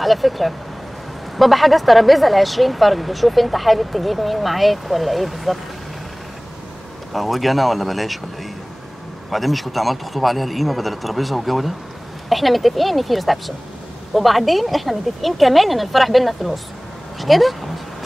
على فكرة. بابا حجز ترابيزه ل 20 فرد. وشوف انت حابب تجيب مين معاك ولا إيه بالظبط. اهوجي أنا ولا بلاش ولا إيه؟ وبعدين مش كنت عملت خطوبة عليها القيمة بدل الترابيزة والجو ده؟ إحنا متفقين ان في ريسبشن وبعدين إحنا متفقين كمان ان الفرح بينا في النص. مش كده؟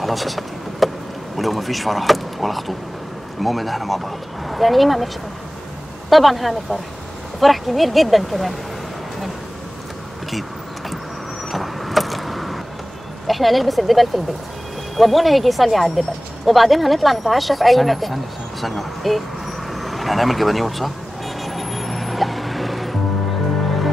خلاص يا ستي. ولو مفيش فرح ولا خطوبة المهم ان إحنا مع بعض. يعني إيه ما اعملش فرح؟ طبعا هعمل فرح. وفرح كبير جدا كمان. أكيد أكيد. إحنا هنلبس الدبل في البيت وابونا هيجي يصلي على الدبل وبعدين هنطلع نتعشى في أي ثانية مكان ثانية ثانية ثانية واحدة إيه إحنا هنعمل جبانيوت صح؟ لا.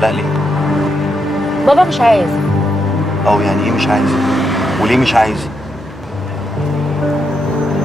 لا ليه؟ بابا مش عايز أو يعني إيه مش عايز؟ وليه مش عايز؟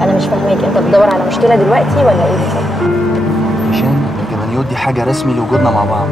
أنا مش فاهماك أنت بتدور على مشكلة دلوقتي ولا إيه بالظبط عشان الجبانيوت دي حاجة رسمي لوجودنا مع بعض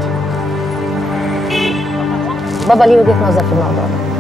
بابا ليه وجهة نظر في الموضوع ده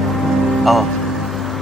آه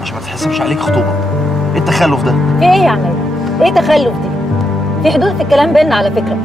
عشان ما تتحسبش عليك خطوبة إيه التخلف ده؟ في إيه يا عماد إيه تخلف دي في حدود في الكلام بينا على فكرة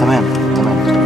تمام تمام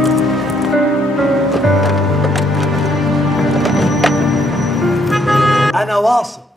أنا واثق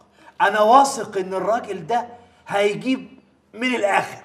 أنا واثق إن الراجل ده هيجيب من الآخر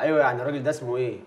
أيوه يعني الراجل ده اسمه إيه؟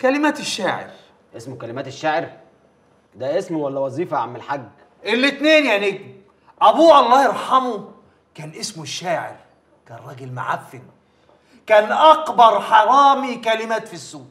كلمات الشاعر اسمه كلمات الشاعر؟ ده اسم ولا وظيفة يا عم الحاج؟ الاتنين يا نجم. أبوه الله يرحمه كان اسمه الشاعر كان راجل معفن. كان أكبر حرامي كلمات في السوق.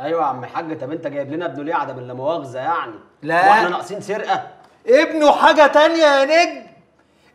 أيوه يا عم الحاج طب أنت جايب لنا ابنه ليه عدم لا مؤاخذه يعني؟ لا. وإحنا ناقصين سرقة. ابنه حاجة تانية يا نجم.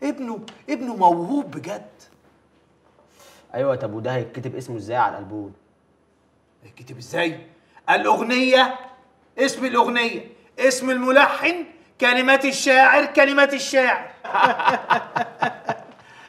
ابنه ابنه موهوب بجد. أيوه طب وده هيتكتب اسمه إزاي على الالبوم؟ كتب إزاي؟ الأغنية اسم الأغنية اسم الملحن كلمات الشاعر كلمات الشاعر.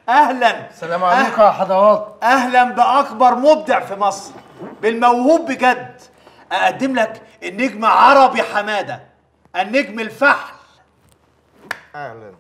أهلا. السلام عليكم يا حضرات. أهلا بأكبر مبدع في مصر. بالموهوب بجد. أقدم لك النجم عربي حمادة. النجم الفحل. أهلا.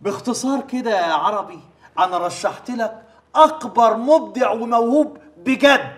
باختصار كده يا عربي أنا رشحت لك أكبر مبدع وموهوب بجد.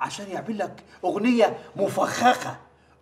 عشان يعمل لك أغنية مفخخة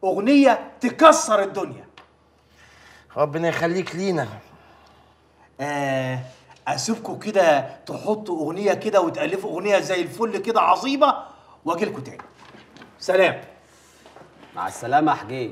أغنية تكسر الدنيا. ربنا يخليك لينا. آه أسيبكم كده تحطوا أغنية كده وتألفوا أغنية زي الفل كده عظيمة وأجي لكم تاني. سلام. مع السلامة يا حجيه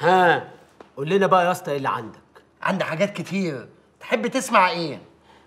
ها قول لنا بقى يا اسطى إيه اللي عندك؟ عندي حاجات كتير. تحب تسمع إيه؟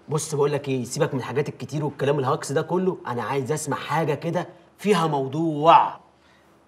بص بقول لك إيه سيبك من الحاجات الكتير والكلام الهكس ده كله. أنا عايز أسمع حاجة كده فيها موضوع.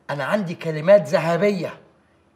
أنا عندي كلمات ذهبية.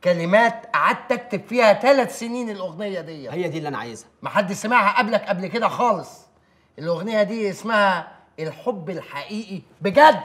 كلمات قعدت اكتب فيها ثلاث سنين الأغنية دي. هي دي اللي أنا عايزها. محد سمعها قبلك قبل كده خالص. الأغنية دي اسمها الحب الحقيقي. بجد.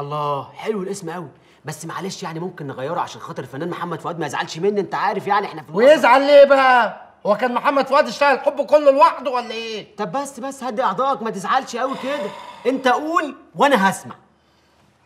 الله حلو الاسم قوي بس معلش يعني ممكن نغيره عشان خاطر الفنان محمد فؤاد ما يزعلش مني. أنت عارف يعني إحنا في الوقت- ويزعل ليه بقى؟ هو كان محمد فؤاد اشتغل الحب كله لوحده ولا إيه؟ طب بس بس هدي أعضائك. ما تزعلش قوي كده. أنت قول وأنا هسمع.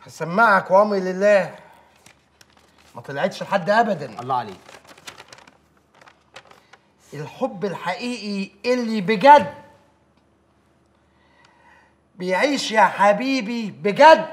هسمعك وامري لله. ما طلعتش لحد ابدا. الله عليك. الحب الحقيقي اللي بجد بيعيش يا حبيبي بجد.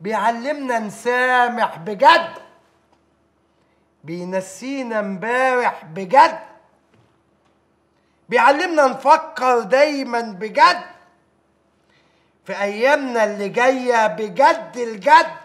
بيعلمنا نسامح بجد. بينسينا امبارح بجد. بيعلمنا نفكر دايما بجد. في أيامنا اللي جاية بجد الجد.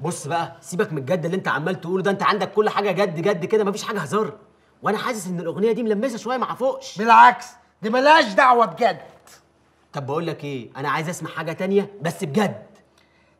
بص بقى سيبك من الجد اللي انت عمال تقوله ده انت عندك كل حاجة جد جد كده مفيش حاجة هزار. وأنا حاسس إن الأغنية دي ملمسة شوية مع فوقش. بالعكس دي ملهاش دعوة بجد. طب بقول لك إيه أنا عايز أسمع حاجة تانية بس بجد.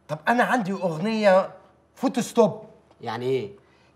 طب أنا عندي أغنية photo stop. يعني إيه؟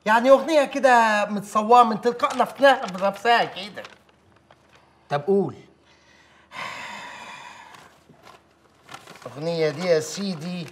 يعني أغنية كده متصورة من تلقاء نفسها بنفسها كده. طب قول. الاغنيه دي يا سيدي.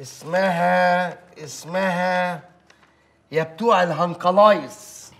اسمها اسمها يا بتوع الهنكلايز.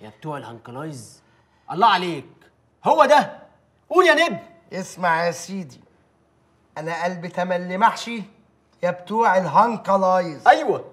يا بتوع الهنكلايز. الله عليك. هو ده. قول يا نجم اسمع يا سيدي. أنا قلبي تملي محشي يا بتوع الهنكلايز. أيوه.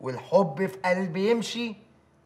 والحب في قلبي يمشي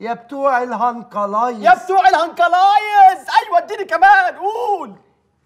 يا بتوع الهنكلايز. يا بتوع الهنكلايز. أيوه اديني كمان. قول.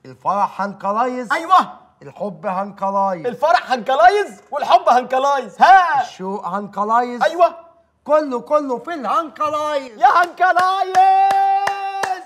الفرح هنكلايز. أيوه. الحب هنكلايز الفرح هنكلايز والحب هنكلايز ها! الشوق هنكلايز أيوه. كله كله في الهنكلايز يا هنكلايز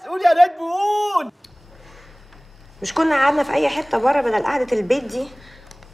قول يا ريت قول مش كنا قعدنا في أي حتة بره بدل قعدة البيت دي؟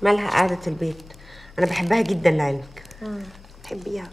مالها قعدة البيت؟ أنا بحبها جدا لعلمك بتحبيها؟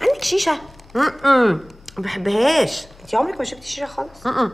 عندك شيشة؟ امم ما بحبهاش. انت عمرك ما شربتي شيشة خالص؟ امم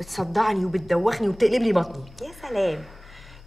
بتصدعني وبتدوخني وبتقلب لي بطني. يا سلام.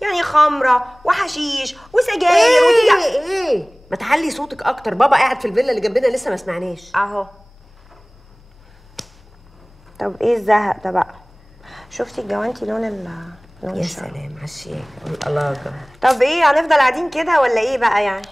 يعني خمرة وحشيش وسجاير إيه وتيجي إيه ما تعلي صوتك أكتر. بابا قاعد في الفيلا اللي جنبنا لسه ما سمعناش. أهو. طب إيه الزهق ده بقى؟ شفتي الجوانتي لون ال لون يا. سلام الشياكة والألاجة طب إيه هنفضل قاعدين كده ولا إيه بقى يعني؟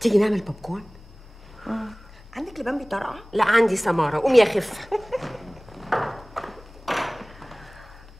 تيجي نعمل بوب كورن عندك لبان بيطرقع؟ لا عندي سمارة. قومي يا خفة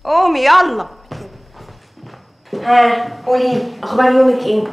قومي يلا. ها قولي لي أخبار يومك إيه؟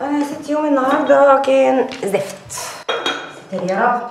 أنا يا ستي يوم النهارده كان زفت. ستر يا رب.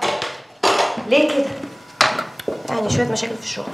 ليه كده؟ يعني شوية مشاكل في الشغل.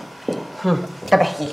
طب احكي لي.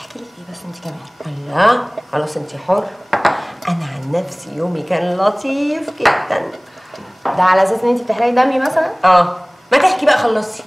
احكي لك إيه بس أنت كمان؟ الله خلاص أنت حر. أنا عن نفسي يومي كان لطيف جدا. ده على أساس إن انت بتحرقي دمي مثلا؟ آه. ما تحكي بقى خلصي.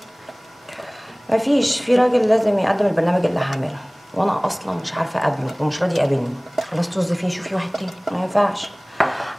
مفيش في راجل لازم يقدم البرنامج اللي هعمله. وأنا أصلا مش عارفة أقابله ومش راضي يقابلني. خلاص طز فيه شوفي واحد تاني. ما ينفعش.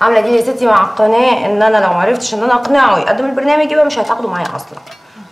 عاملة دي يا ستي مع القناة إن أنا لو معرفتش إن أنا أقنعه يقدم البرنامج يبقى مش هيتعاقدوا معايا أصلا.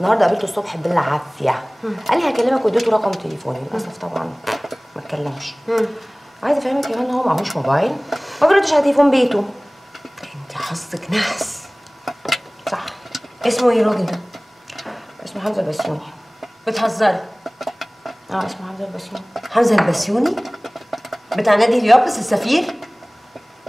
النهارده قابلته الصبح بالعافية. قال لي هكلمك واديته رقم تليفوني. للأسف طبعا ما اتكلمش. عايزة أفهمك كمان إن هو معهوش موبايل. ما بيردش على تليفون بيته. أنت حظك نحس. صح. اسمه إيه الراجل ده؟ اسمه حمزة البسيوني. بتهزري؟ آه اسمه حمزة البسيوني. حمزة البسيوني؟ بتاع نادي اليابس السفير؟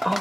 آه.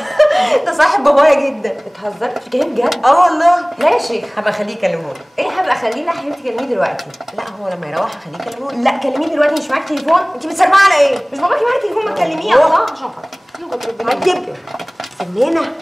ده صاحب بابايا جدا. بتهزري؟ بتتكلمي بجد آه والله. لا يا شيخ. هبقى اخليه يكلموني. إيه هبقى اخليه لا حبيبتي كلميه دلوقتي. لا هو لما يروح هخليه يكلموني. لا كلميه دلوقتي مش معاك تليفون. انت بتسربعي على إيه؟ مش باباكي معاك تليفون؟ ما تكلميه. الله عشان خاطر عجب فنانة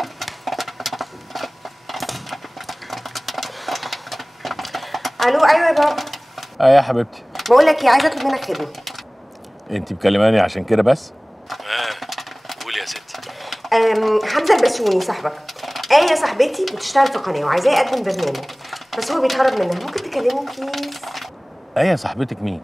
ألو أيوه يا بابا. آه يا حبيبتي. بقول لك إيه عايزة أطلب منك خدمة. انت مكلماني عشان كده بس؟ قولي يا ستي. أم، حمزة البسيوني صاحبك. آية صاحبتي بتشتغل في قناة وعايزاه يقدم برنامج. بس هو بيتهرب منها. ممكن تكلمه please؟ آية صاحبتك مين؟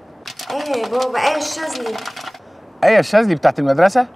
آية يا بابا آية الشاذلي. آية الشاذلي بتاعت المدرسة؟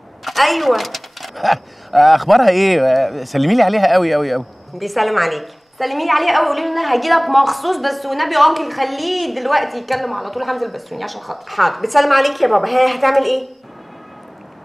أيوه. آه، أخبارها إيه؟ آه، سلمي لي عليها قوي قوي قوي بيسلم عليك سلمي لي عليه قوي قولي له إن أنا هاجي لك مخصوص بس والنبي يا uncle خليه دلوقتي يتكلم على طول. حمزه البسيوني عشان خاطر حاضر. بتسلم عليك يا بابا. ها هتعمل إيه؟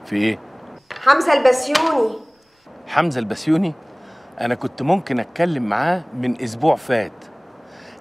في إيه؟ حمزة البسيوني. حمزة البسيوني؟ أنا كنت ممكن أتكلم معاه من أسبوع فات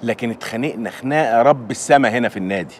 لكن اتخانقنا خناقة رب السما هنا في النادي.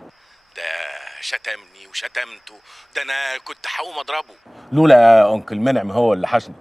ده شتمني وشتمته. ده أنا كنت هقوم أضربه. لولا أنكل منعم هو اللي حشني.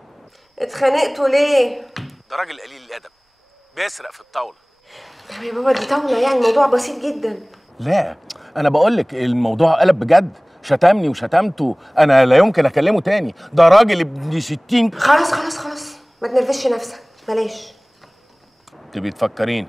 اتخانقتوا ليه؟ ده راجل قليل الأدب. بيسرق في الطاولة. طب يا بابا دي طاولة يعني الموضوع بسيط جدا. لا أنا بقول لك الموضوع قلب بجد. شتمني وشتمته. أنا لا يمكن أكلمه تاني. ده راجل ابن ستين. خلاص خلاص خلاص. ما تنرفزش نفسك. بلاش. تبقي تفكريني؟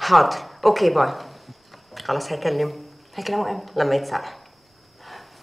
حاضر. okay bye. خلاص هيكلمه. هيكلمه إمتى؟ لما يتصالح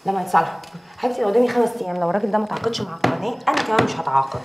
لما يتصالح حبيبتي قدامي خمس أيام لو الراجل ده ما تعاقدش مع القناه أنا كمان مش هتعاقد.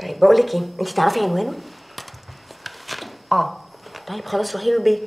طيب بقول لك إيه؟ انت تعرفي عنوانه؟ آه. طيب خلاص روحي له البيت.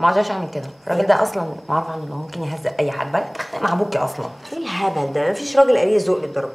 ما أقدرش اعمل كده. الراجل ده أصلا معروف عنه انه ممكن يهزق أي حد. بالك مع ابوكي أصلا. إيه الهبل ده؟ مفيش راجل قليل ذوق للدرجة.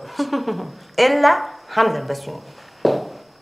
إلا حمزة البسيوني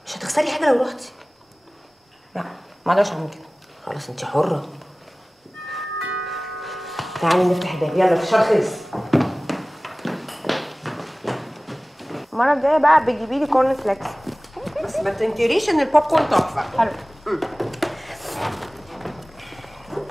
مش هتخسري حاجة لو رحتي. لا ما أقدرش اعمل كده. خلاص انت حرة. تعالي نفتح الباب. يلا الفشار خلص. المرة الجاية بقى بتجيبي لي corn flakes بس ما تنكريش إن البوب كورن تحفة. حلو.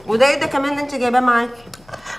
وده إيه ده كمان اللي انت جايباه معاكي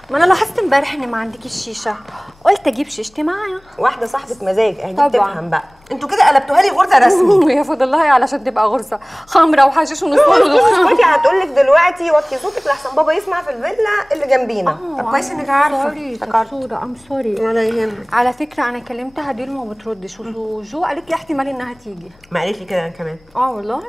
ما أنا لاحظت امبارح إن ما عندكيش شيشة. قلت أجيب شيشتي معايا. واحدة صاحبة مزاج. أهي. بتفهم بقى. أنتوا كده قلبتوها لي غرزة رسمي. يا فضل الله علشان تبقى غرزة. خمرة وحشيش ونصور ودخان اسكتي هتقول لك دلوقتي وطي صوتك لحسن بابا يسمع في الفيلا اللي جنبينا. طب كويس إنك عارفة. صورة ام سوري ولا يهمك. على فكرة أنا كلمتها دي وما بتردش. وجو قالت لي احتمال إنها تيجي. ما قالت لي كده أنا كمان. آه والله؟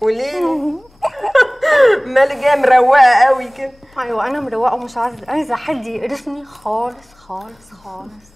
وليه مالك جاية مروقة قوي كده. أيوه أنا مروقة ومش عايزه عايزة حد يقرفني خالص خالص خالص.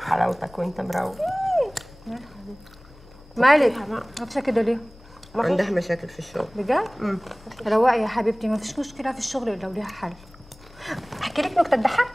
حلاوتك وانت مروق مالك؟ لابسه كده ليه عندها مشاكل في الشغل. بجد؟ روقي يا حبيبتي ما فيش مشكلة في الشغل الا وليها حل. أحكي لك نكتة تضحك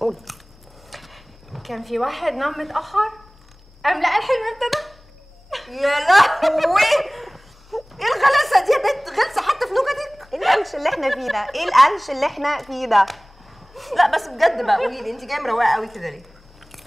قولي كان في واحد نام متأخر. قام لقى الحلم ابتدى يا لهوي! إيه الغلاسة دي يا بنت؟ غلسة حتى في نكتك؟ إيه القلش اللي إحنا فيه ده؟ إيه القلش اللي إحنا فيه ده؟ لا بس بجد بقى قولي لي انت جاية مروقة قوي كده ليه؟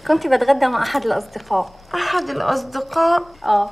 كنت بتغدى مع أحد الأصدقاء. أحد الأصدقاء؟ آه.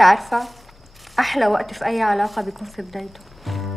عارفه أحلى وقت في أي علاقة بيكون في بدايته.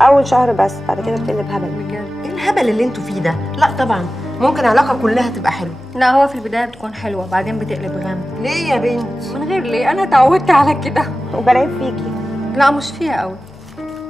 أول شهر بس بعد كده بتقلب هبل. بجد. إيه الهبل اللي أنتوا فيه ده؟ لا طبعا. ممكن علاقه كلها تبقى حلوة. لا هو في البداية بتكون حلوة بعدين بتقلب غم ليه يا بنت؟ من غير ليه؟ أنا اتعودت على كده. وبلاقي فيكي. لا مش فيها قوي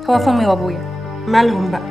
هو في أمي وأبويا. مالهم بقى؟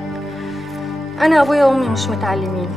أنا ابويا وأمي مش متعلمين.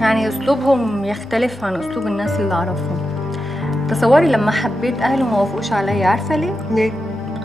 يعني أسلوبهم يختلف عن أسلوب الناس اللي أعرفهم. تصوري لما حبيت أهلي ما وافقوش عليا عارفة ليه؟ ليه؟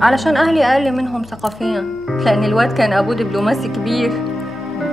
علشان أهلي أقل منهم ثقافيا لأن الواد كان أبوه دبلوماسي كبير.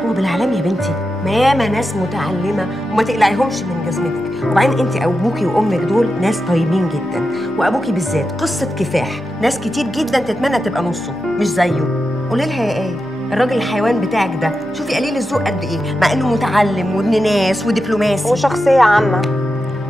هو بالعلام يا بنتي. ما ياما ناس متعلمة وما تقلعيهمش من جزمتك. وبعدين أنت ابوكي وأمك دول ناس طيبين جدا. وأبوكي بالذات قصة كفاح. ناس كتير جدا تتمنى تبقى نصه مش زيه. قولي لها يا آية. الراجل الحيوان بتاعك ده شوفي قليل الذوق قد إيه. مع إنه متعلم وابن ناس ودبلوماسي. وشخصية عامة.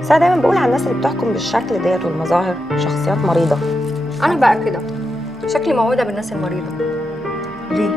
بس أنا دايما بقول على الناس اللي بتحكم بالشكل ديت والمظاهر. شخصيات مريضة. أنا بقى كده. شكلي موعودة بالناس المريضة. ليه؟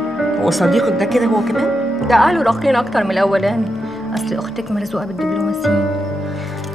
هو صديقك ده كده هو كمان؟ ده أهله راقيين أكتر من الأولاني. أصل أختك مرزوقة بالدبلوماسيين.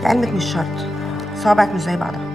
لعلمك مش شرط. صوابعك مش زي بعضها.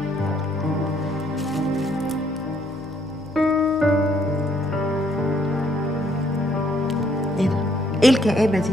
إيه الكآبة دي؟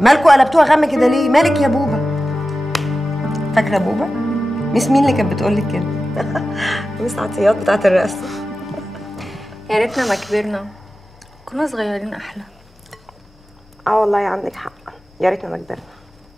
مالكوا قلبتوها غم كده ليه؟ مالك يا بوبا؟ فاكرة بوبا؟ ميس مين اللي كانت بتقولك كده؟ مس عطيات بتاعت الرقص يا ريتنا ما كبرنا كنا صغيرين أحلى آه والله عندك حق يا ريتنا ما كبرنا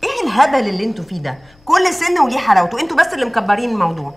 إيه الهبل اللي أنتوا فيه ده؟ كل سن وليه حلاوته، أنتوا بس اللي مكبرين الموضوع.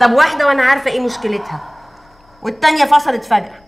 طب واحدة وأنا عارفة إيه مشكلتها. والتانية فصلت فجأة.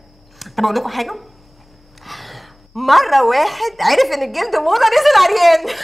طب أقول لكم حاجة؟ مرة واحد عرف إن الجلد موضة نزل عريان.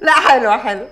لا حلوة.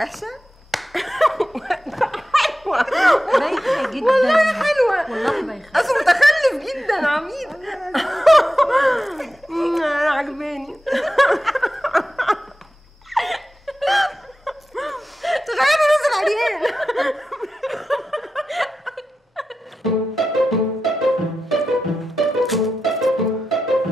وحشة؟ حلوة بايخه جدا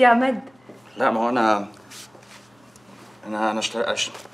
يا عماد. لا ما هو أنا أنا أنا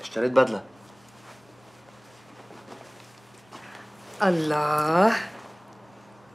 اشتريت بدلة. الله.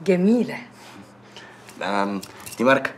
جميلة. ده دي ماركة.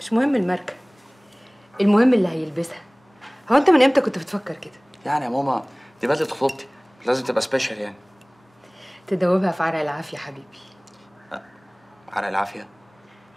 مش مهم الماركة. المهم اللي هيلبسها. هو أنت من إمتى كنت بتفكر كده؟ يعني يا ماما دي بدلة خطوبتي لازم تبقى سبيشال يعني. تدوبها في عرق العافية حبيبي. عرق العافية؟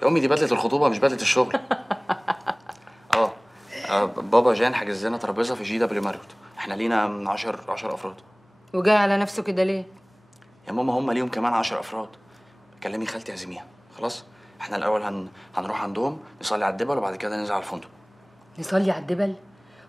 يا أمي دي بدله الخطوبة مش بدله الشغل. آه. آه، بابا جان حجز لنا ترابيزة في JW Marriott. إحنا لينا 10 10 أفراد. وجاي على نفسه كده ليه؟ يا ماما هم ليهم كمان 10 أفراد. كلمي خالتي اعزميها خلاص؟ إحنا الأول هن... هنروح عندهم نصلي على الدبل وبعد كده ننزل على الفندق. نصلي على الدبل؟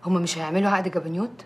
هما مش هيعملوا عقد جبنيوت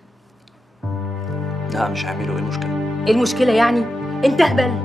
لا مش هيعملوا. إيه المشكلة؟ إيه المشكلة يعني؟ انت هبل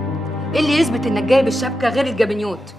إيه اللي يثبت إنك جايب الشبكة غير الجبنيوت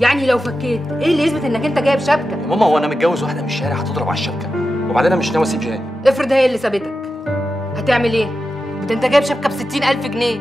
يعني لو فكيت إيه اللي يثبت انك انت جايب شبكة؟ يا ماما هو أنا متجوز واحدة من الشارع هتضرب على الشبكة؟ وبعدين أنا مش ناوي أسيب جهان افرض هي اللي سابتك. هتعمل إيه؟ ده انت جايب شبكة بستين ألف جنيه.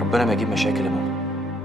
ربنا ما يجيب مشاكل يا ماما.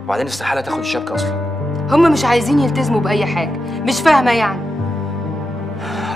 وبعدين استحاله تاخد الشبكة أصلا. هما مش عايزين يلتزموا بأي حاجة. مش فاهمة يعني.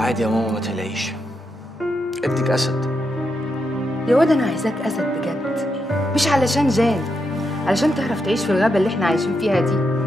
عادي يا ماما ما تقلقيش. ابنك أسد. يا واد أنا عايزاك أسد بجد. مش علشان جان علشان تعرف تعيش في الغابة اللي إحنا عايشين فيها دي.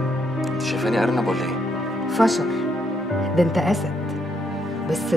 انت شايفاني ارنب ولا إيه؟ فشر. ده أنت أسد. بس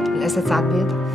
الأسد ساعات بيضعف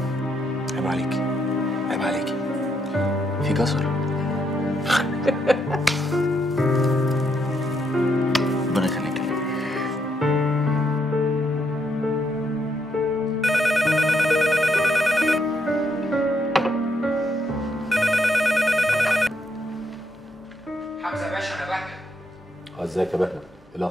عيب عليكي عيب عليكي في جزر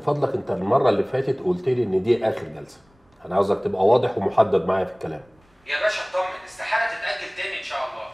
فضلك انت المرة اللي فاتت قلت لي إن دي آخر جلسة. أنا عاوزك تبقى واضح ومحدد معايا في الكلام يا باشا اطمن استحاله تتاجل تاني ان شاء الله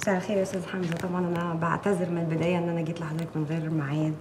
مساء الخير يا أستاذ حمزة. طبعا أنا بعتذر من البداية إن أنا جيت لحضرتك من غير ميعاد.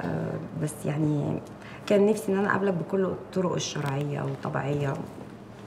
آه، بس يعني كان نفسي إن أنا أقابلك بكل الطرق الشرعية والطبيعية.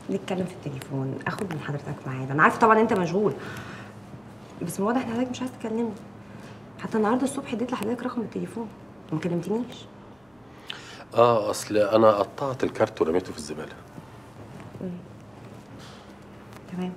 نتكلم في التليفون اخد من حضرتك ميعاد أنا عارفة طبعا أنت مشغول. بس من واضح إن حضرتك مش عايز تكلمني. حتى النهارده الصبح اديت لحضرتك رقم التليفون. وما كلمتنيش. آه أصل أنا قطعت الكارت ورميته في الزبالة. تمام.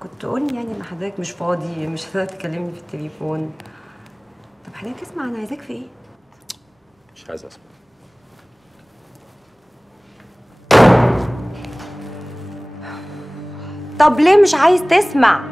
كنت قولي يعني إن حضرتك مش فاضي مش هتقدر تكلمني في التليفون. طب حضرتك اسمع أنا عايزاك في إيه؟ مش عايز أسمع. طب ليه مش عايز تسمع؟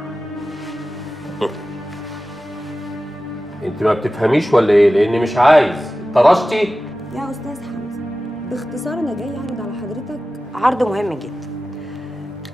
أنت ما بتفهميش ولا إيه؟ لأني مش عايز. طرشتي؟ يا أستاذ حمزة باختصار أنا جاي أعرض على حضرتك عرض مهم جدا.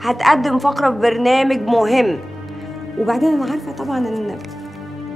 هتقدم فقرة في برنامج مهم. وبعدين أنا عارفة طبعا إن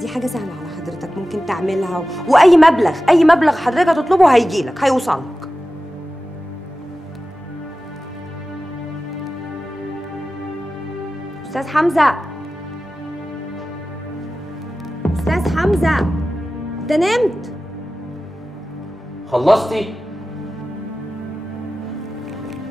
دي حاجة سهلة على حضرتك ممكن تعملها. و... وأي مبلغ أي مبلغ حضرتك هتطلبه هيجيلك هيوصلك أستاذ حمزة. أستاذ حمزة أنت نمت؟ خلصتي؟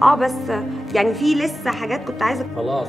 آه بس يعني في لسه حاجات كنت عايزة خلاص.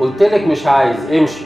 قلت لك مش عايز. امشي.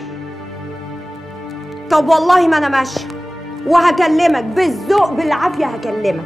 طب والله ما أنا ماشية. وهكلمك بالذوق بالعافية هكلمك.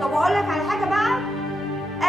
طب أقول لك على حاجة بقى؟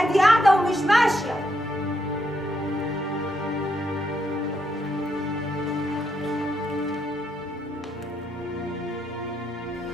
أدي قاعدة ومش ماشية.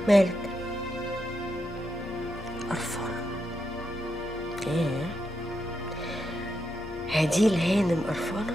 مالك؟ هدي الهانم قرفانة؟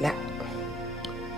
لا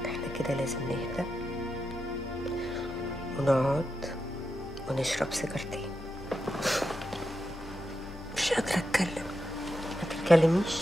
إحنا كده لازم نهدى ونقعد ونشرب سيجارتين. مش قادرة أتكلم. ما تتكلميش.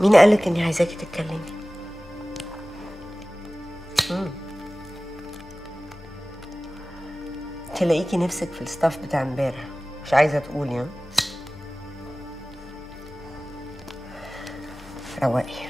مين قالك إني عايزاكي تتكلمي. تلاقيكي نفسك في الستاف بتاع امبارح. مش عايزة تقولي ها؟ رواقي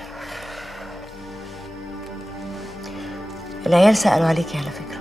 العيال سألوا عليكي على فكرة.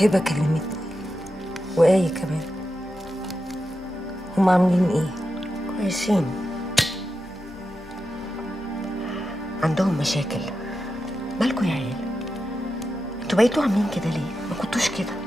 هبة كلمتني. وآية كمان. هم عاملين إيه؟ كويسين. عندهم مشاكل. مالكوا يا عيال؟ أنتوا بقيتوا عاملين كده ليه؟ ما كنتوش كده.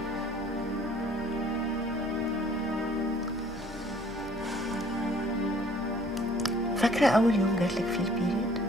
فاكرة أول يوم جاتلك فيه البيريد؟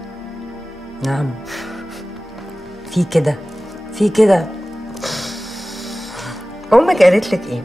نعم. في كده. في كده. أمك قالت لك إيه؟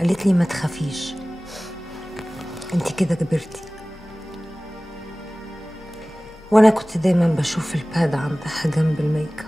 قالت لي ما تخافيش. أنت كده كبرتي. وأنا كنت دايما بشوف الباد عندها جنب الميك أب.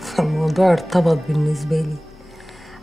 فالموضوع ارتبط بالنسبة لي.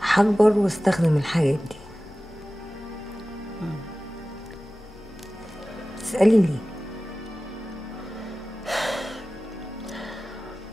هكبر واستخدم الحاجات دي. تسألي ليه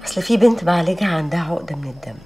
أصل في بنت معالجها عندها عقدة من الدم.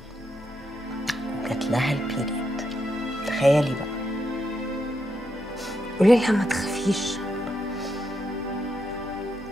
جات لها البيريد. تخيلي بقى. قولي لها ما تخافيش.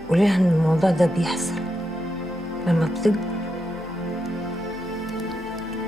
قولي لها إن الموضوع ده بيحصل. لما بتكبر.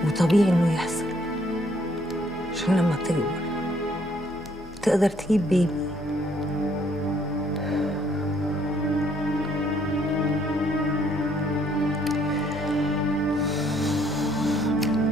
وطبيعي إنه يحصل. عشان لما تكبر. تقدر تجيب بيبي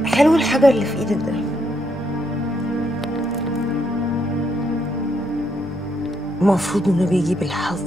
حلو الحجر اللي في إيدك ده. المفروض إنه بيجيب الحظ.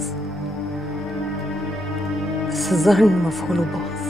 بس الظاهر إنه مفعوله باظ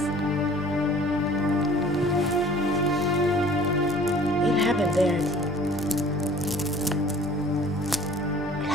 إيه الهبل ده يعني؟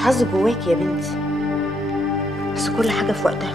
الحظ جواك يا بنتي. بس كل حاجة في وقتها.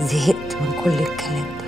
زهقت من كل الكلام ده.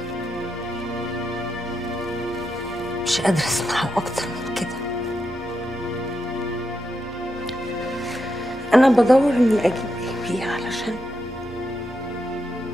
مش قادرة أسمعه أكتر من كده. أنا بدور إني أجيب بيبي علشان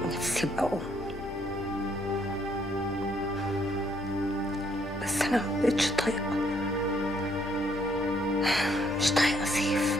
نفسي أبقى أم. بس أنا مبقتش طايقة. مش طايقة سيف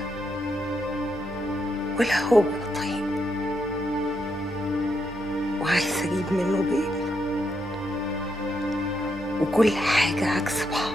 ولا هو طايق وعايزة أجيب منه بيبي. وكل حاجة عكس بعض.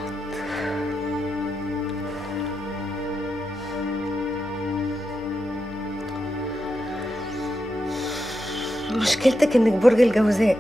مشكلتك إنك برج الجوزاء.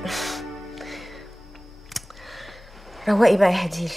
روقي بقى يا هديل.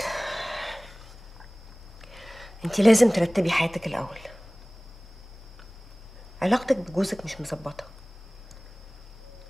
انت لازم ترتبي حياتك الأول. علاقتك بجوزك مش مظبطة.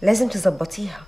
لازم تظبطيها.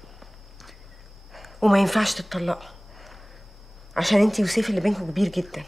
وما ينفعش تتطلقوا عشان انتي وسيف اللي بينكم كبير جدا.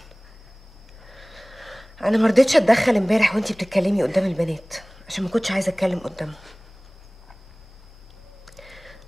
أنا ما رضيتش أتدخل امبارح وانتي بتتكلمي قدام البنات. عشان ما كنتش عايزة أتكلم قدامهم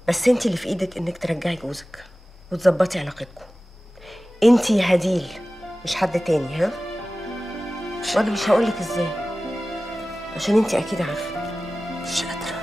بس انتي اللي في إيدك إنك ترجعي جوزك وتظبطي علاقتكم. انتي يا هديل مش حد تاني ها؟ وأنا مش هقولك إزاي. عشان انتي أكيد عارفة. مش قادرة.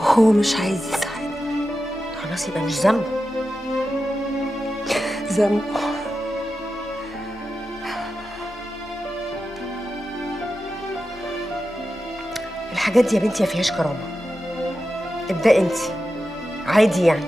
وهو مش عايز يساعدني. خلاص يبقى مش ذنبه. ذنبه. الحاجات دي يا بنتي ما فيهاش كرامة. ابدأي انتي. عادي يعني.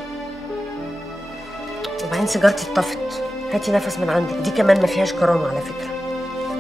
وبعدين سيجارتي اتطفت. هاتي نفس من عندك. دي كمان ما فيهاش كرامة على فكرة.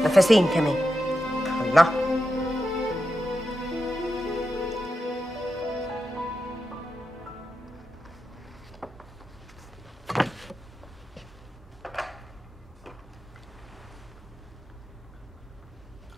نفسين كمان. الله.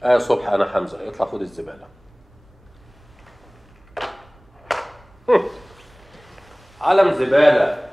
آه صبح أنا حمزة. اطلع خد الزبالة. هم. علم زبالة.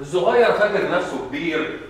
الصغير فاكر نفسه كبير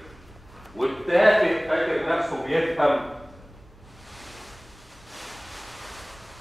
والتافه فاكر نفسه بيفهم.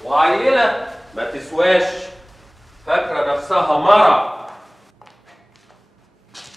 وعيله ما تسواش فاكرة نفسها مرة.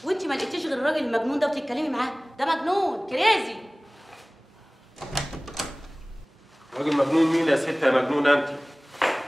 وانت ما لقيتيش غير الراجل المجنون ده وتتكلمي معاه؟ ده مجنون كريزي راجل مجنون مين يا ست يا مجنونه انت؟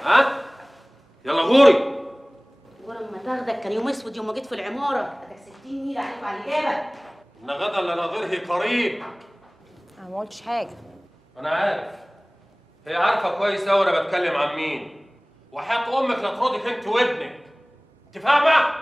ها؟ يلا غوري. ولما تاخدك كان يوم اسود يوم ما جيت في العمارة. هتك 60 نيله عليك وعلى الجبل ان غدا لنظره قريب. أنا ما قلتش حاجة. أنا عارف. هي عارفة كويس قوي أنا بتكلم عن مين. وحياة أمك لا ترضيك انت وابنك. أنت فاهمة؟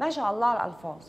ما شاء الله على الألفاظ.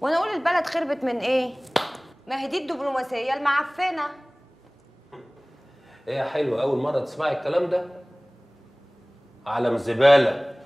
وأنا أقول البلد خربت من إيه؟ ما هي دي الدبلوماسية المعفنة. هي حلوة اول مره تسمعي الكلام ده. علم زبالة.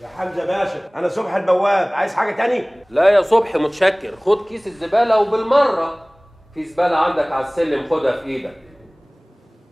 يا حمزة باشا أنا صبح البواب عايز حاجة تاني؟ لا يا صبحي متشكر. خد كيس الزبالة وبالمرة في زبالة عندك على السلم خدها في إيدك.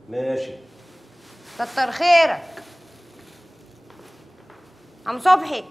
ماشي. كتر خيرك. عم صبحي.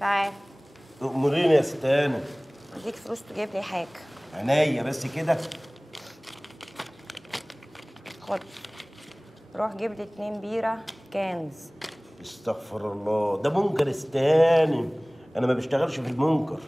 تعال. اموريني يا ست هانم. أديك فلوس تجيب لي حاجة. عينيا بس كده. خد. روح جيب لي اتنين بيرة كنز. استغفر الله. ده منكر يا ست هانم أنا ما بشتغلش في المنكر.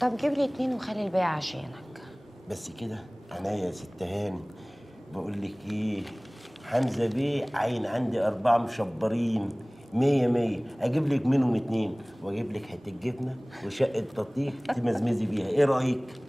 طب جيب لي اتنين وخلي الباقي عشانك. بس كده عينيا يا ست هانم بقول لك إيه؟ حمزة بيه عين عندي أربعة مشبرين. مية مية. أجيب لك منهم اتنين. وأجيب لك حتة جبنة وشقة بطيخ تمزمزي بيها. إيه رأيك؟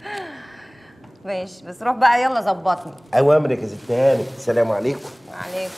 ماشي بس روح بقى يلا ظبطني. أوامرك يا ست هاني. السلام عليكم. عليكم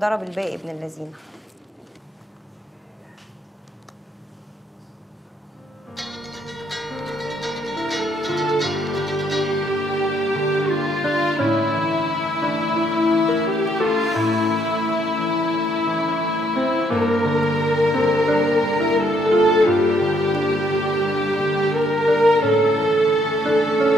ضرب الباقي ابن اللذينة.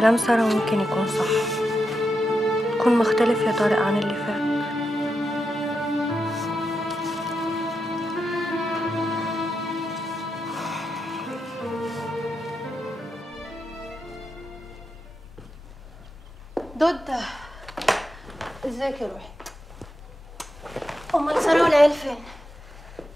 كلام سارة ممكن يكون صح. يكون مختلف يا طارق عن اللي فات. دود ازيك يا روحي؟ أمال سارة والعيال فين؟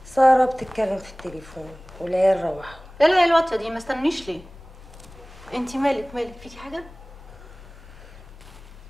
سارة بتتكلم في التليفون والعيال روحوا. إيه العيال الواطيه دي ما استنونيش ليه؟ انتي مالك مالك؟ فيكي حاجة؟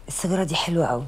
السيجارة دي حلوة قوي.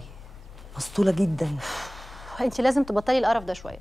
مسطولة جدا. انتي لازم تبطلي القرف ده شوية.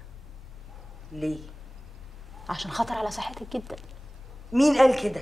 ليه؟ عشان خطر على صحتك جدا. مين قال كده؟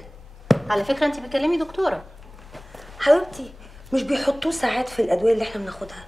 على فكرة انتي بتكلمي دكتورة. حبيبتي مش بيحطوه ساعات في الأدوية اللي إحنا بناخدها؟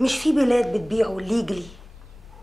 مش في بلاد بتبيعه ليجلي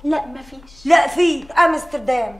لا مفيش. لا في. امستردام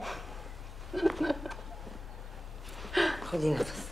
خدي نفس.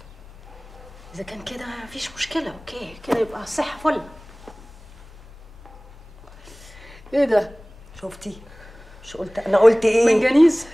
إذا كان كده مفيش مشكلة أوكي كده يبقى الصحه فل. إيه ده؟ شفتي؟ مش قلت أنا قلت إيه؟ منجنيز.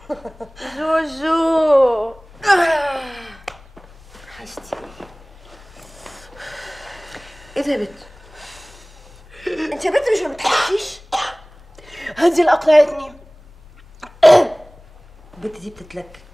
جوجو. حشتي. إيه ده يا بت؟ أنت يا بت مش ما بتحشيش؟ هدي اللي اقنعتني البت دي بتتلكك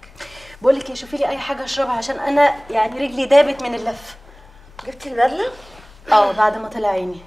بقول لك إيه شوفي لي أي حاجة أشربها عشان أنا يعني رجلي دابت من اللف. جبتي البدلة؟ آه بعد ما طلع عيني.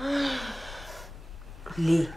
ليه؟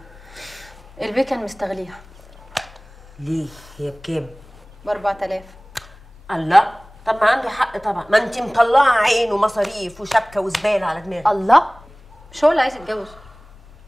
البيه كان مستغليها. ليه هي بكام؟ ب 4000 الله. طب ما عنده حق طبعا. ما انت مطلعة عين ومصاريف وشبكة وزبالة على دماغك. الله. مش هو اللي عايز يتجوز؟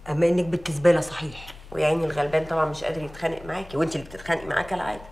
أما إنك بنت زبالة صحيح. ويعني الغلبان طبعا مش قادر يتخانق معاكي وانت اللي بتتخانقي معاه كالعادة.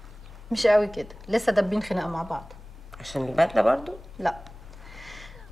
مش قوي كده لسه دابين خناقة مع بعض. عشان البدلة برضو؟ لا.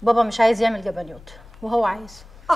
بابا مش عايز يعمل جبنيوت وهو عايز.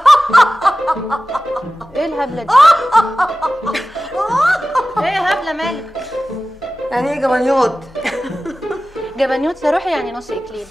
إيه الهبلة دي؟ إيه يا هبلة مالك؟ يعني إيه جبنيوت جبنيوت يا روحي يعني نص إكليل.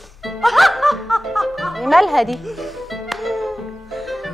مالها دي؟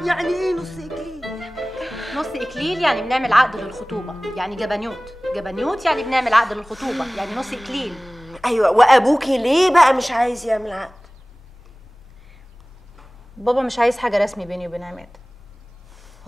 يعني إيه نص إكليل؟ نص إكليل يعني بنعمل عقد للخطوبة. يعني جبنيوت. جبنيوت يعني بنعمل عقد للخطوبة. يعني نص إكليل. أيوه. وأبوكي ليه بقى مش عايز يعمل عقد؟ بابا مش عايز حاجة رسمي بيني وبين عماد.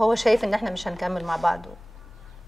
هو شايف إن إحنا مش هنكمل مع بعض.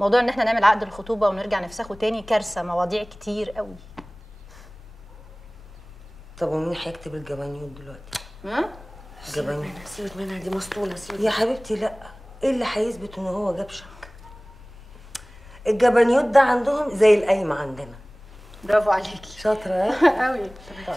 موضوع إن إحنا نعمل عقد الخطوبه ونرجع نفسخه تاني كارثة مواضيع كتير قوي. طب ومين هيكتب الجبنيوت دلوقتي؟ ها؟ جبنيوت. سيبك منها دي مسطوله سيبك يا حبيبتي لأ. إيه اللي هيثبت إن هو جاب شك؟ الجبنيوت ده عندهم زي القايمة عندنا. برافو عليكي. شاطرة. ها قوي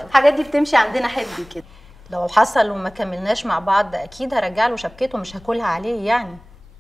الحاجات دي بتمشي عندنا حبي كده. لو حصل وما كملناش مع بعض أكيد هرجع له شبكته مش هاكلها عليه يعني.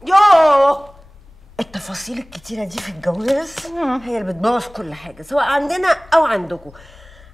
يوه! التفاصيل الكتيرة دي في الجواز هي اللي بتبوظ كل حاجة سواء عندنا أو عندكم.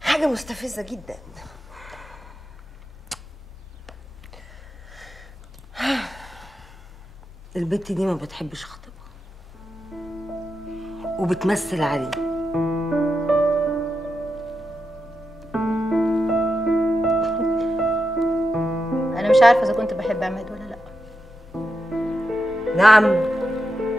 حاجة مستفزة جدا. البت دي ما بتحبش خطيبها. وبتمثل عليه. أنا مش عارفة إذا كنت بحب عماد ولا لأ. نعم.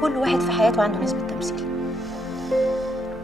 كل واحد في حياته عنده نسبة تمثيل.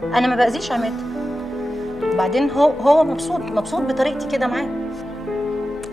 أنا ما بأذيش عماد وبعدين هو هو مبسوط مبسوط بطريقتي كده معاه.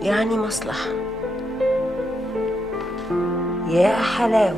يعني مصلحة. يا حلاوة.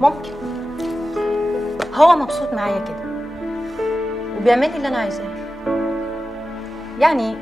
ممكن. هو مبسوط معايا كده. وبيعمل لي اللي أنا عايزاه. يعني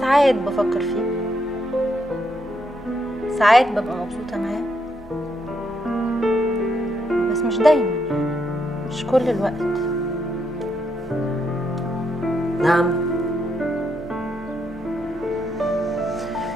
ساعات بفكر فيه. ساعات ببقى مبسوطة معاه. بس مش دايما. مش كل الوقت. نعم.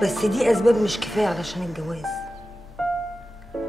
بس دي أسباب مش كفاية علشان الجواز.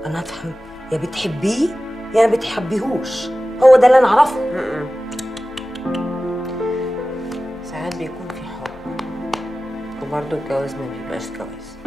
أنا أفهم. يا بتحبيه يا ما بتحبيهوش. هو ده اللي أنا أعرفه. ساعات بيكون في حب. وبرضه الجواز ما بيبقاش جواز.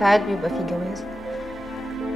ساعات بيبقى في جواز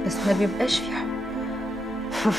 بس ما بيبقاش في حب.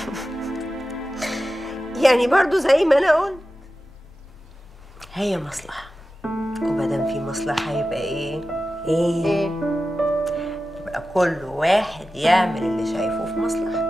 يعني برضه زي ما أنا قلت هي ومادام في مصلحة يبقى؟ إيه؟ إيه؟ يبقى كل واحد يعمل اللي شايفه في مصلحته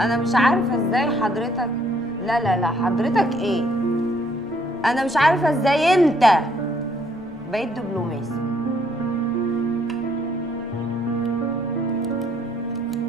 أنا مش عارفة إزاي حضرتك لا لا لا حضرتك إيه؟ أنا مش عارفة إزاي أنت بقيت دبلوماسي.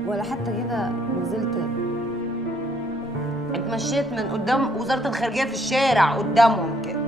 ولا حتى كده نزلت اتمشيت من قدام وزارة الخارجية في الشارع قدامهم كده.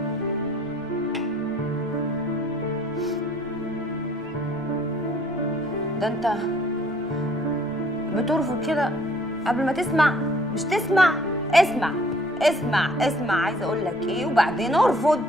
ده أنت بترفض كده؟ قبل ما تسمع مش تسمع اسمع اسمع اسمع عايزة أقول لك إيه وبعدين أرفض.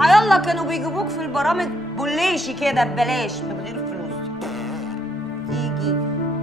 هيلا كانوا بيجيبوك في البرامج بوليشي كده ببلاش من غير فلوس. تيجي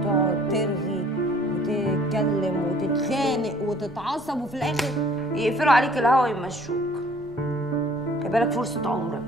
تقعد ترغي وتتكلم وتتخانق وتتعصب وفي الآخر يقفلوا عليك الهوا ويمشوك. بالك فرصة عمرك.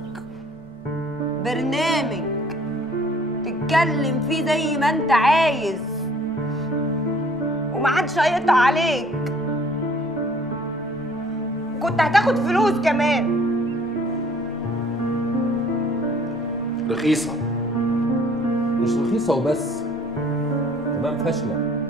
برنامج تتكلم فيه زي ما انت عايز. ومحدش هيقطع عليك. كنت هتاخد فلوس كمان. رخيصة. مش رخيصة وبس. كمان فاشلة.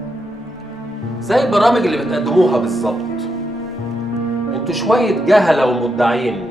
زي البرامج اللي بتقدموها بالظبط. أنتوا شوية جهلة ومدعين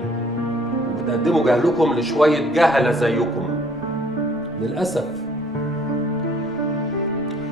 وبتقدموا جهلكم لشوية جهلة زيكم. للأسف.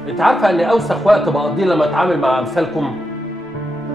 انت عارفة ان اوسخ وقت بقضيه لما اتعامل مع امثالكم؟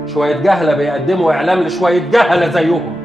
شوية جهلة بيقدموا اعلام لشوية جهلة زيهم.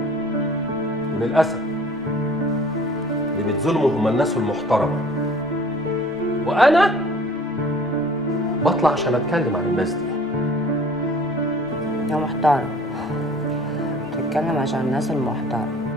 وللأسف اللي بيتظلموا هم الناس المحترمة. وأنا بطلع عشان أتكلم عن الناس دي. يا محترم. تتكلم عشان الناس المحترمة.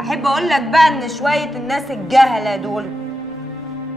أحب أقول لك بقى إن شوية الناس الجهلة دول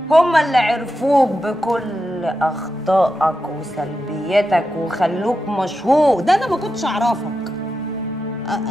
هما اللي عرفوك بكل أخطائك وسلبياتك وخلوك مشهور. ده أنا ما كنتش أعرفك.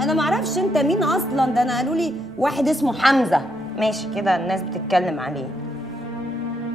أنا ما أعرفش أنت مين أصلا. ده أنا قالوا لي واحد اسمه حمزة. ماشي كده الناس بتتكلم عليه.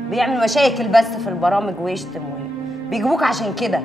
بيعمل مشاكل بس في البرامج ويشتم وي- بيجيبوك عشان كده.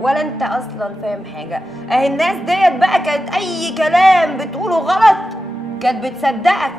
ولا أنت أصلا فاهم حاجة. أهي الناس ديت بقى كانت أي كلام بتقوله غلط كانت بتصدقك.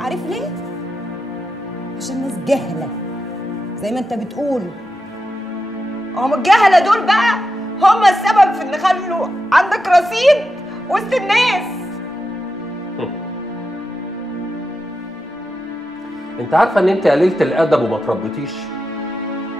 عارف ليه؟ عشان ناس جهلة. زي ما انت بتقول. هم الجهلة دول بقى هم السبب في ان خلوا عندك رصيد وسط الناس. انت عارفة ان انت قليلة الأدب وما تربيتيش؟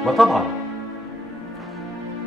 ما طبعا.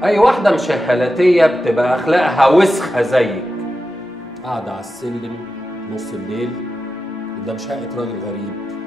أي واحدة مشهلاتية بتبقى أخلاقها وسخة زيك. قاعدة على السلم نص الليل قدام شقة راجل غريب.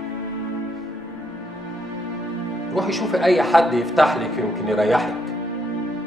روحي شوفي أي حد يفتح لك يمكن يريحك.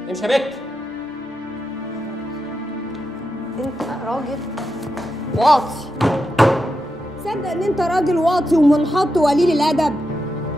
امشي يا بت أنت راجل واطي. صدق إن أنت راجل واطي ومنحط وقليل الأدب.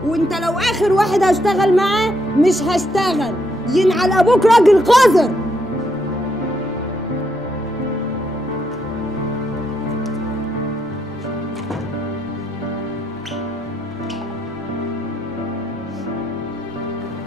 وأنت لو آخر واحد هشتغل معاه مش هشتغل. ينعل أبوك راجل قذر.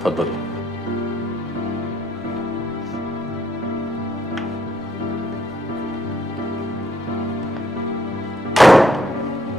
اتفضلي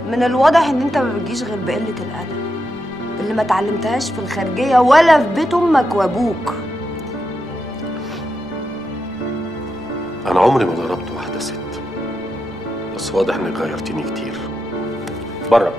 من الواضح إن أنت ما بتجيش غير بقلة الأدب. اللي ما اتعلمتهاش في الخارجية ولا في بيت أمك وأبوك. أنا عمري ما ضربت واحدة ست. بس واضح إنك غيرتيني كتير. بره.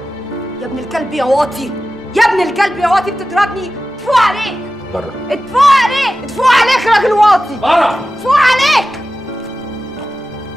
يا ابن الكلب يا واطي. يا ابن الكلب يا واطي بتضربني. اتفوق عليك. بره. اتفوق عليك. اتفوق عليك راجل واطي. بره. اتفوق عليك.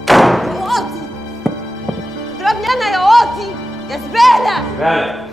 يا واطي. اضربني أنا يا واطي. يا زبالة. لا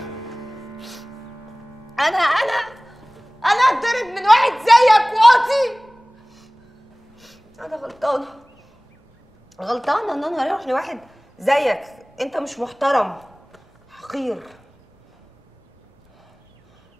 أنا أنا أنا اتضرب من واحد زيك واطي. أنا غلطانة. غلطانة ان أنا أروح لواحد زيك. انت مش محترم. حقير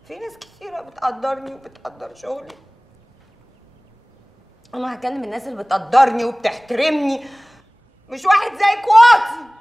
في ناس كتيره بتقدرني وبتقدر شغلي. أنا هكلم الناس اللي بتقدرني وبتحترمني. مش واحد زيك واطي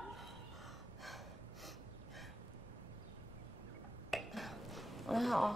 آه.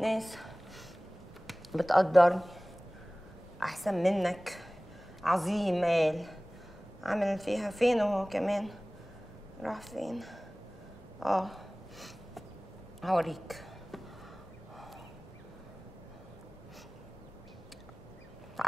ناس بتقدرني. أحسن منك. عظيم مال. عامل فيها فين هو كمان؟ راح فين؟ آه. هوريك.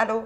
ألو.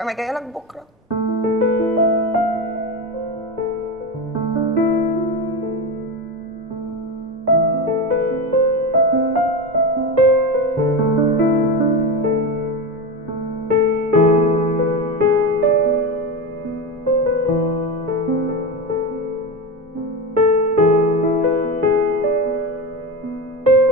أنا جاية لك بكرة.